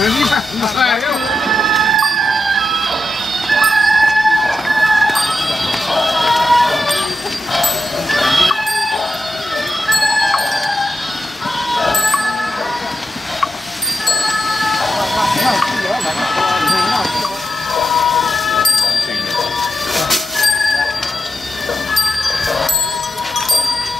Não, não, não,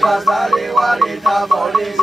你看，哎呦！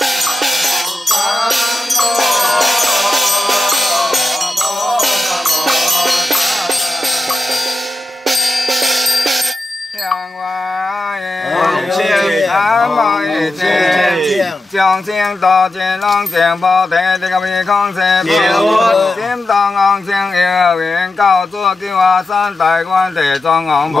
将心道尽龙情菩提，这个为空世不心当昂情有缘，告做九华山大观地藏。王菩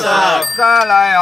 萨，再来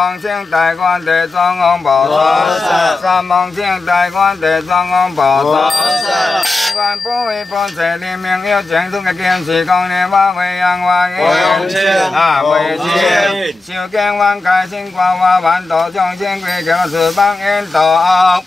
大观地藏。王菩萨，三王情大观地藏。王菩萨，观不为本世灵明有净土的坚持，光年我为阳我愿，啊为情，修建万开心光华万道，将心归教十方引导。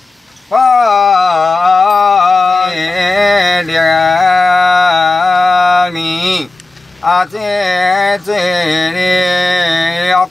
花莲面啊，这这了，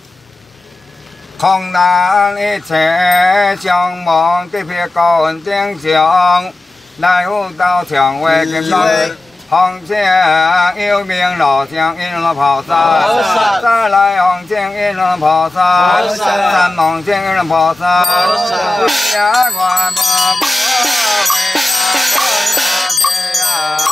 空难一切相望，这片高温顶上，来福到蔷薇金光。红青有名老将引了菩萨，再来红青引了菩萨，三梦青引了菩萨，一夜观不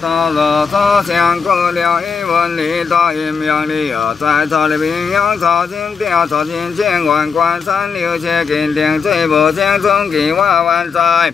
到了早香过了一文里，到阴阳里又在草里平阳草金雕，草金千万关山流血金顶，最不将中给我万载。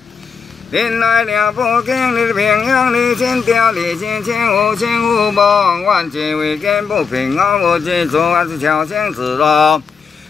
临来了不经历平阳里金雕，里金千无情无梦，万劫未见不平安无记住，还是侥幸自乐。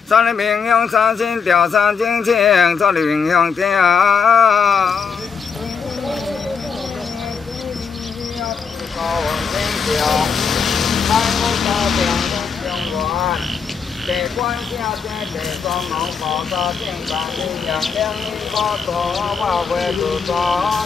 山里平阳草金雕，山金千，草里平阳雕。高温天降，太无道天中相地观下界地双龙菩萨金刚力量，两翼高坐，化为如座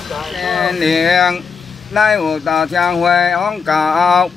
在天灵。来有道将会往高，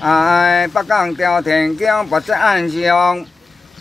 哎，北港吊天桥不在暗上，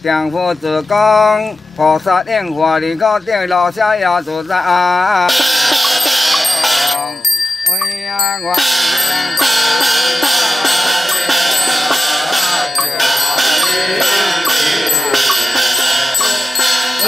丈夫自讲菩萨莲花里高地落下也自在。哎呀，我。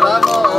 哎，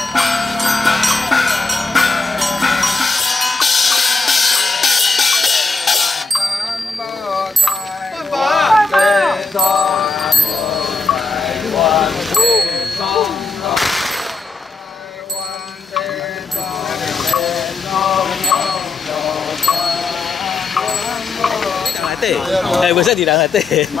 为啥你人来对？我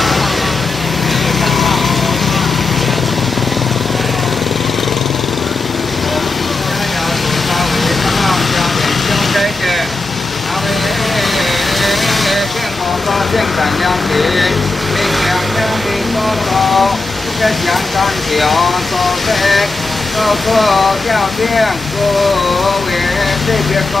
见咱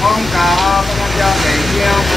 赶快赶快去安利了嘛，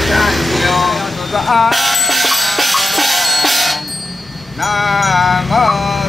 就就安安就赶紧啦，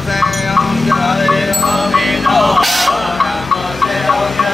这了呢，不错，了。老是惊，这边。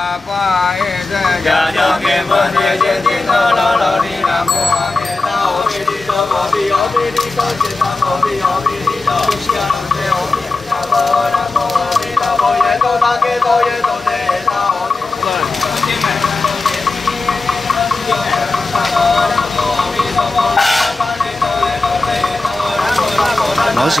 啊，这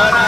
些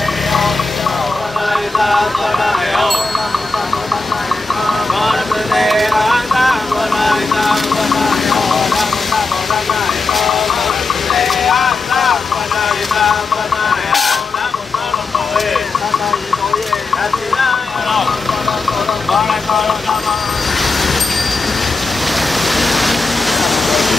点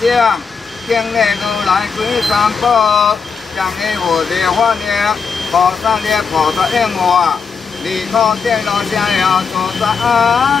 Trong 归三宝，将你佛的法念菩萨的菩萨应我 có sẵn nheo cột ra hoa.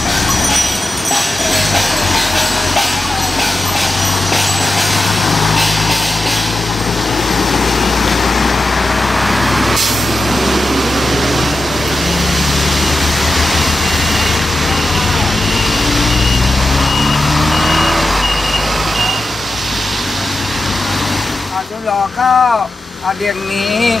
定年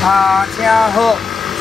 踏车河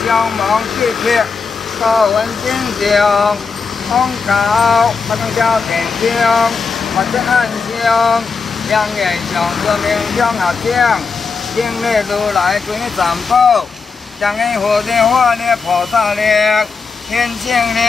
伤亡剧烈，高温险象，风高麦冬加电闪，或者暗响，将影像说明影响下降。今日如来转三宝，将因火星化，你菩萨力天性力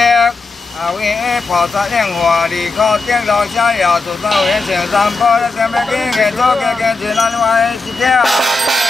啊，为因菩萨灵活，二科降龙逍遥，自在为成占卜。你想要做家家眷，哪话诶是？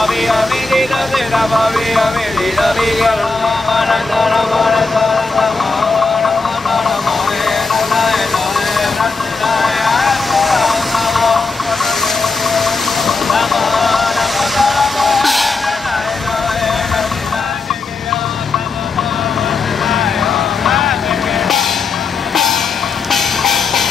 Ravi Ravi Ravi Ravi Ravi Ravi Ravi Ravi Ravi Ravi Ravi Ravi Ravi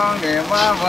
当我万岁，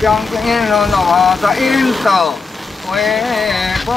将军罗罗在因度，回我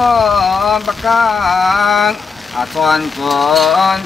不干，啊，转转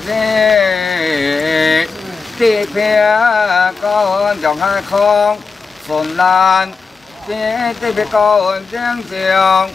去，地平高将海空，顺南，地地平高将将，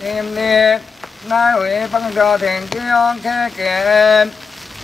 今年乃回帮助天将开见，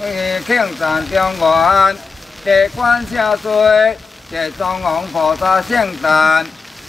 为庆赞中原。地官下罪，地中王菩萨圣诞，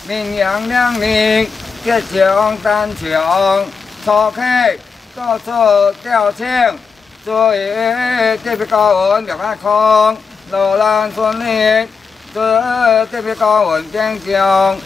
明扬两名，吉祥单强，初开到处吊请，祝一特别高温六百空，罗兰顺利，祝特别高温健康，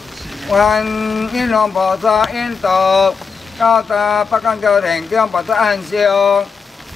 愿玉龙菩萨引导，到达北港桥田，将菩萨安详，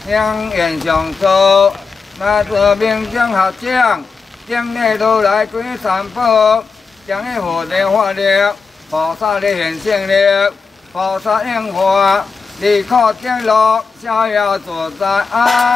向愿上座。那这边正好将将内都来归三宝，将火的化了，菩萨的显现了，菩萨应化，立可降落，逍遥自在啊！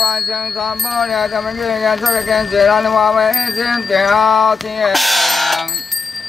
万千三不了，咱们今天出来跟谁来？我们一心定好。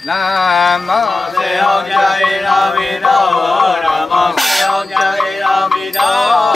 nam mô di ông chạy ra vi đô nam mô di ông chạy ra vi đô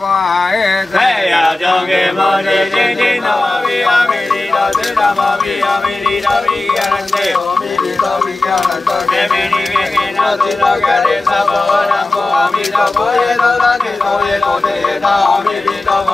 phải thế ya cho nghe mơ đi đi đi nó vi a vi đi đó thế nam mô vi a vi đi đó vi a lan đi vi đi đó vi a lan đó nghe vi đi nghe nghe nó thì nó cái đi sa bồ nam mô a vi đô bồ đề đó ta thì tôi tôi tôi ta a vi đi đó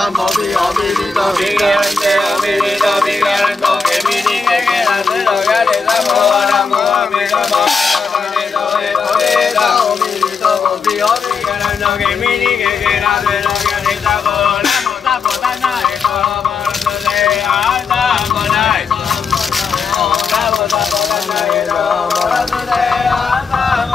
南无比阿弥利哆，比格兰帝阿弥利哆，比格兰哆，揭秘尼揭揭南无哆伽利三摩南无阿弥陀佛，南无利哆耶哆耶哆，阿弥利哆，比阿弥格兰哆，揭秘尼揭揭南无哆。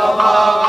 Baba.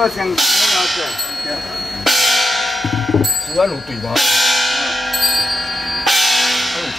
我先，我先。治安有对吗？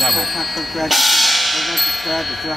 啊，有听？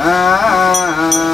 啊。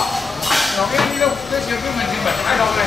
这些根本就没看到过的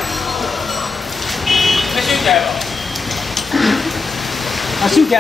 那些改了啊修改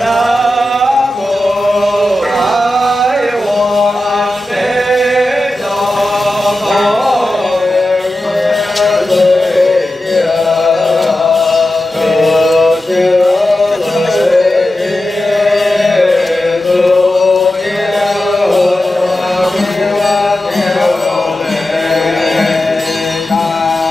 啦